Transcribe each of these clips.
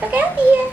Spaghetti. Eh?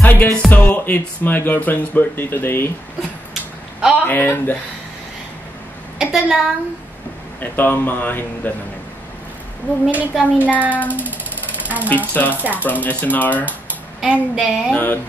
Hi guys, so it's my girlfriend's birthday today. Oh, And ito lang. ito ang mga hinda namin. Bumili kami ng ano, Pizza, from SNR. And then, Nag,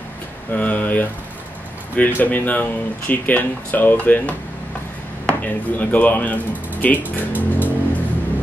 uh, yeah, grill kami ng chicken sa oven. And nagawa kami ng cake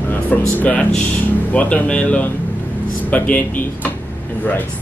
uh, from scratch. Watermelon, spaghetti, and rice.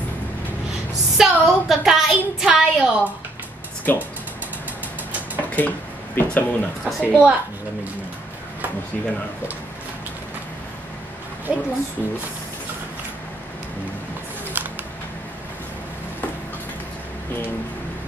so, kakain tayo. Let's go. Okay, pizza muna. Kasi Ako kuha. ang lamig na. Masika na ako. Wait lang. Sus. Mm.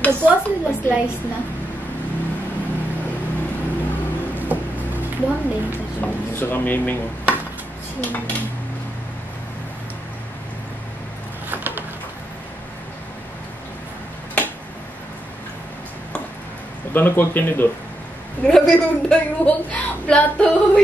Dagpo sila slice na. Doon din. Gusto ka miming. oh. Ito nagkuwag tinidor. Grabe yung daywang plato.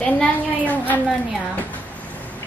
Tingnan nyo yung ano niya.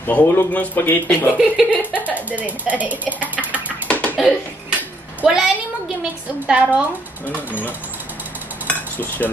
Mahulog ng spaghetti ba? Dali, dali. Wala ni mo gimix og tarong. ano, ano nga? Social.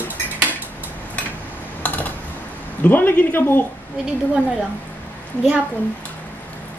Duman lagi ni ka buhok. Pwede duha na lang. Gihapon.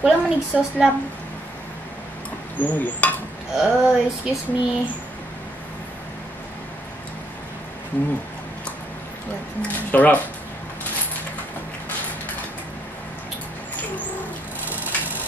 Wala man nig sauce lab. Duman lagi. Oh, excuse me. Mm. Na. Sarap.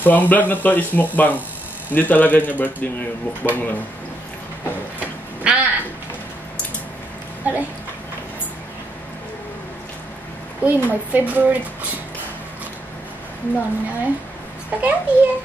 So, ang vlog na to is mukbang. Hindi talaga niya birthday ngayon. Mukbang lang. Ah! Aray. Uy, my favorite. Ano na eh? Spaghetti eh.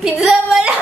Pizza pala!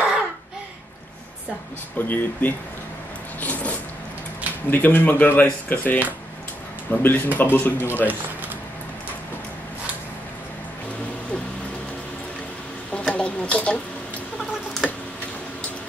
Pizza. Spaghetti. Hindi kami magra-rice kasi mabilis makabusog yung rice. Yung leg ng chicken.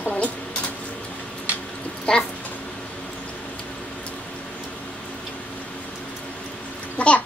Kumuli. Sarap. Mateo.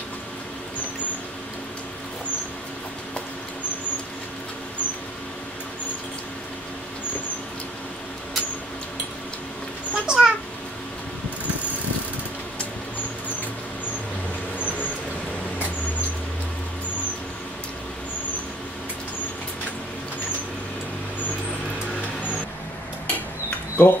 Dali.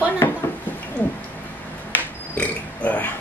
Ko na to. Ah.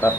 Tap.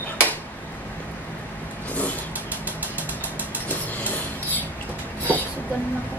Sugan na ko.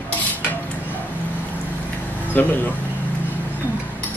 Sabi nyo?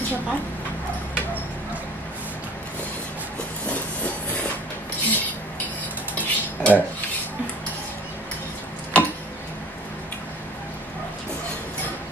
Isa pa?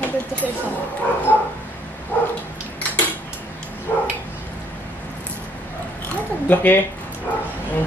Ito ko isa. được kìa. Ừ.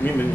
miếng miếng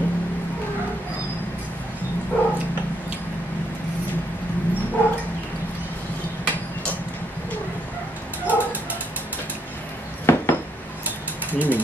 mình, miếng mình,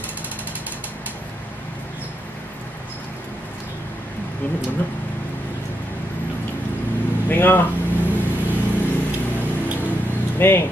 mình đó miếng ngon. Miếng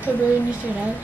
Tuloy ni Siral.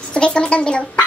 So guys, comment down below.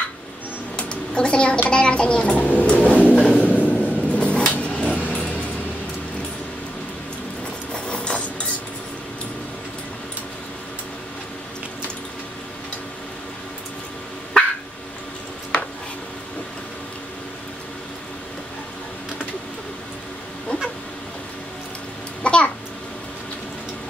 Kung gusto niyo, ipadala namin sa inyo yung photo.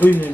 Uy, may.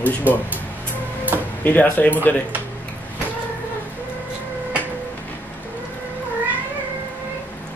Ang fishbone. Pili asa mo dali.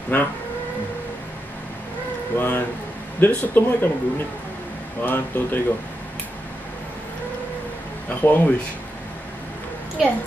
Na. One. Dali sa tumoy ka mag-unit. One, two, three, go. Ako ang wish. Gan.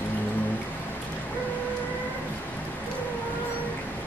Mm.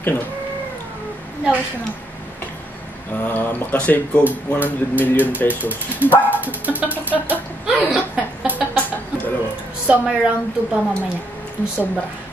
Kano? Daw siya na. Ah, makasave ko 100 million pesos. Dalawa. Summer round 2 pa mamaya. Yung sobra.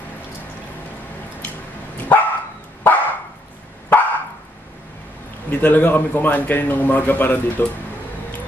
Hindi talaga kami kumain kaninang umaga para dito.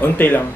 Unti lang.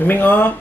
Miming oh!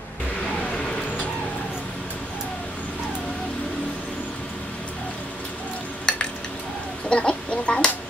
Siguro ko eh, yun ang kaon.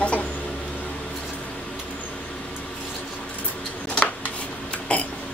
Bawsan na.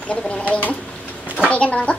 Gabi ko na na-airing na. Okay, gan ko.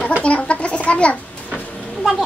Ako, tinaupat terus isa kadlaw. Dagi.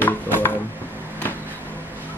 Wait, um...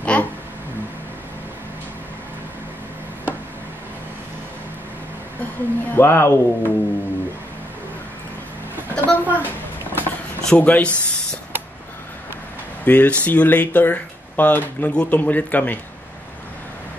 Ha? Niya. Wow! Tabang pa. So guys, we'll see you later pag nagutom ulit kami.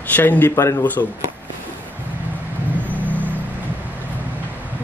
Siya hindi pa rin busog.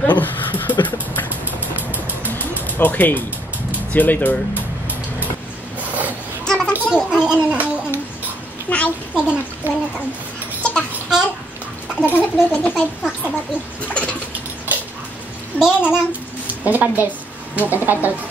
Okay, see you later. Ah, matang. Ay, ano na, ay, ano. Na ay, may ganap. Iwan na taon. Check ah. Ayan. Na tuloy, 25 bucks sa bati. Bear na lang. 25 days. No, 25 dollars.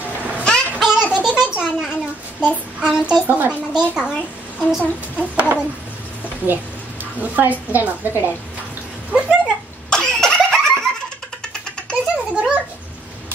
Ah, ayan this, um, choice mo Coconut. kung mag-dare ka or ano siya, ano. Sige. First, dyan mo, Dr. Dare. Question mo siguro.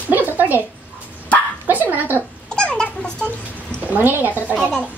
Bilang Dr. Dare. Question man ang truth. Ikaw ang dapat ang question. Mga nilay na, Dr. Ay, Dare. dali.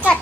Trot.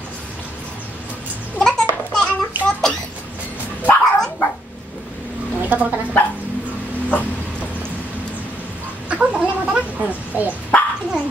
Di ba trot? Kaya ano, trot. Taon? Oh, Ikaw pang tanong sa pa. Ako, nauna mo tanong. Hmm, sa'yo. Ano yun?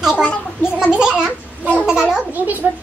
Ay, kuwan. Bis- Magbisaya lang? Ang Tagalog? English good.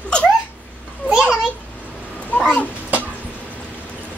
Saya lang eh. Kuwan.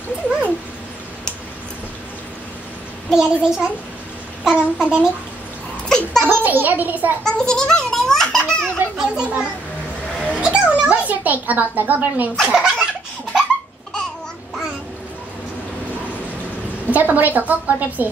Ano man? Realization? Karong pandemic? Abot sa iya, dili sa... Pang sinima, yun sinima. Ikaw, no? What's your take about the government sa... Sa'yo paborito, Coke or Pepsi?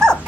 Cook.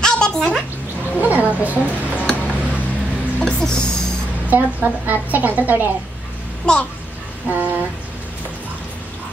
Ay, Pepsi na? Ano na naman? Pepsi. Pab- ah, second, truth or dare? There. Ah...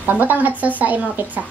pabutang hot sauce sa imong pizza.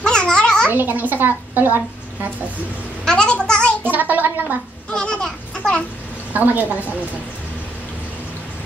Mana nga, ora, oh. Dili ka ng isa ka tuluan hot sauce. Ah, grabe, pagka, oy. Isa ka tuluan lang ba? Ay, ano, da. Ako lang. Ako mag ka na sa amin.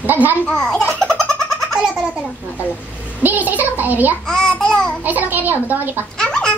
Daghan? Oo, ito. Tulo, tulo, tulo. Mga talo. Dili, sa isa lang ka area. Ah, tulo. Sa isa lang ka area, butong lagi pa. Ah, mana?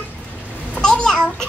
Sa tayo niya, oh.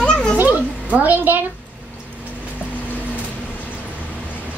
Alam mo, Sige, moving there no?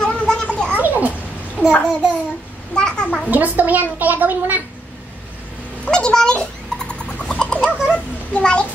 alam mo ba niya pag oh? Sige gani. Go, go, go. Dara ka ba? Ginusto mo yan, kaya gawin mo na. May gibalik. Gibalik.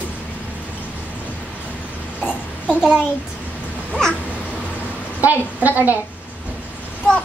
Thank you, Lord. Ano? Third, truth or dare? Trot.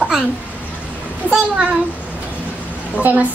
Kuan. Isay mo ang... Kung sa'yo mas...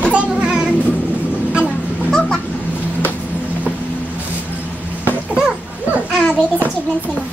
Isay mo ang... Ano? Ito pa. Ito. Ah, greatest achievements ni mo.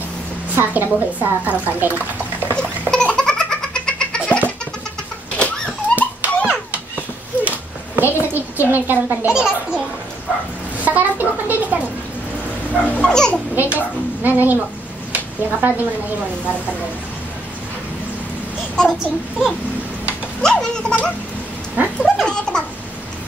sa kinabuhi sa karong pandemic. Dahil sa achievement Pwede pandemic. last year. Sa karong tibok pandemic kani. Yun. Greatest na nahimo. Yung ka-proud mo na nahimo ng karong pandemic. Kaliching. Sige. Yan, mga tabago. Ha? Sugot na mga tabago.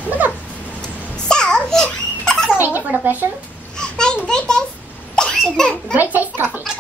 Sugot na. So, so, Thank you for the question. my greatest achievement. Great taste coffee.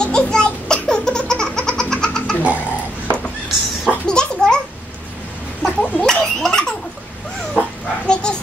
It is like... Bako, greatest.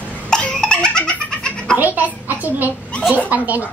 Achievement this pandemic.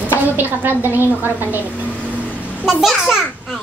Ang sa'yo mo pinaka-proud na nahimo karong pandemic. Nag-bake siya. Ay.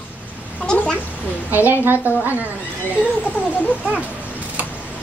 Pandemic lang? Hmm. I learned how to, ano, ano, I learned. Hindi ka nag-bake ka.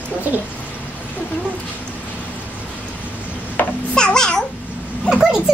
Oh, sige. So, well, according to